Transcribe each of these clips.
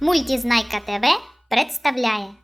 Мультізнайка ТВ представляє.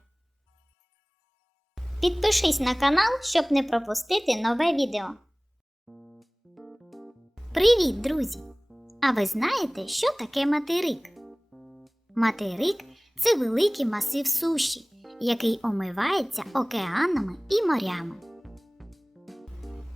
Підпишись на канал, щоб не пропустити нове відео. Привіт, друзі! А ви знаєте, що таке материк? Материк це великий масив суші, який омивається океанами і морями.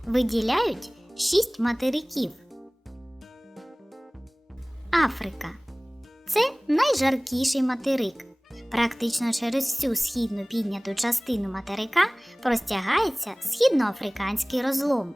Виділяють шість материків. Африка це найжаркіший материк. Практично через всю східну підняту частину материка простягається східноафриканський розлом.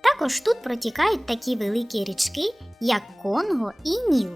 Також тут протікають такі великі річки, як Конго і Ніл,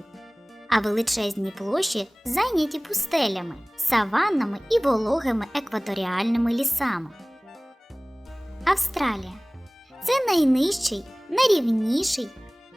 а величезні площі зайняті пустелями, саваннами і вологими екваторіальними лісами. Австралія це найнижчий, найрівніший,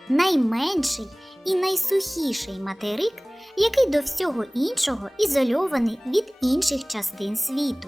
найменший і найсухіший материк, який до всього іншого ізольований від інших частин світу.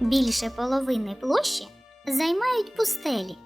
Більше половини площі займають пустелі.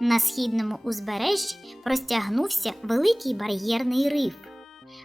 На східному узбережжі простягнувся великий бар'єрний риф.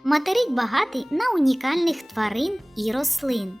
Материк багатий на унікальних тварин і рослин.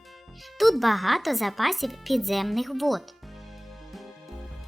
Тут багато запасів підземних вод.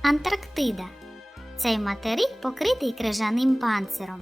Антарктида. Цей материк покритий крижаним панциром.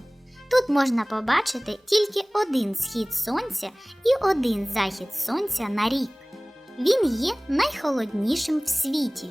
Тут можна побачити тільки один схід сонця і один захід сонця на рік. Він є найхолоднішим в світі.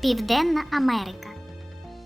Південна Америка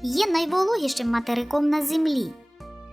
є найвологішим материком на землі.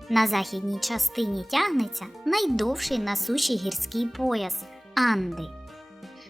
На західній частині тягнеться найдовший на суші гірський пояс Анди.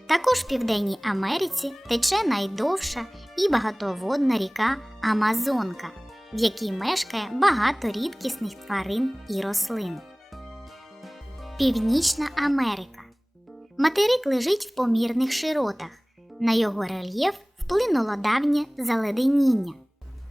Також в Південній Америці тече найдовша і багатоводна ріка Амазонка, в якій мешкає багато рідкісних тварин і рослин. Північна Америка. Материк лежить в помірних широтах. На його рельєф вплинуло давнє заледеніння.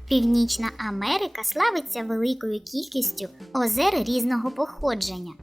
Північна Америка славиться великою кількістю озер різного походження.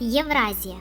Євразія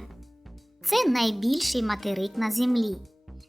це найбільший материк на землі.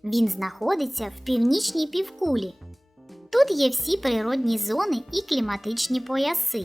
Він знаходиться в північній півкулі. Тут є всі природні зони і кліматичні пояси.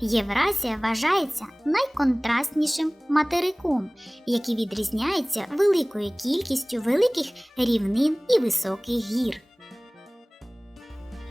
Євразія вважається найконтрастнішим материком, який відрізняється великою кількістю великих рівнин і високих гір.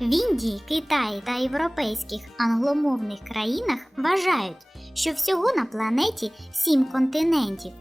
В Індії, Китаї та європейських англомовних країнах вважають, що всього на планеті сім континентів.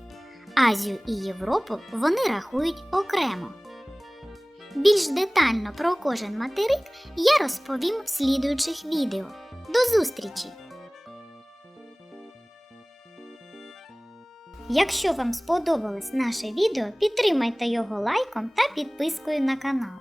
Азію і Європу вони рахують окремо. Більш детально про кожен материк я розповім в слідуючих відео. До зустрічі! Якщо вам сподобалось наше відео, підтримайте його лайком та підпискою на канал.